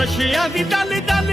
ਨਸ਼ਿਆਂ ਦੀ ਡਲ ਦਲ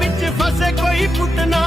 ਵਿੱਚ ਫਸੇ ਕੋਈ ਪੁੱਟਣਾ।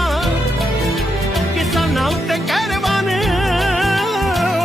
ਕਿਸਾਨਾਂ ਉੱਤੇ ਕਹਿਰਵਾਨ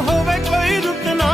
ਹੋਵੇ ਕੋਈ ਰੁਕਣਾ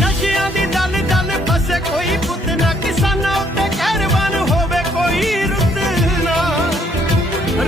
ਨਸ਼ਿਆਂ ਦੀ ਡਲ ਦਲ ਫਸੇ ਕੋਈ ਪੁੱਟਣਾ। ਕਿਸਾਨਾਂ ਉੱਤੇ ਕਹਿਰਵਾਨ ਹੋਵੇ ਕੋਈ ਰੁਕਣਾ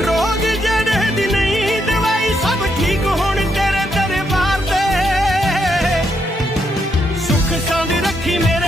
ਰੋਗ ਜਿਹੜੇ ਦੀ ਨਹੀਂ, ਦਵਾਈ ਸਭ ਠੀਕ ਹੋਣ ਤੇਰੇ ਦਰਬਾਰ ਤੇ। ਸੁੱਖ ਸਾਂਦ ਰੱਖੀ ਮੇਰੇ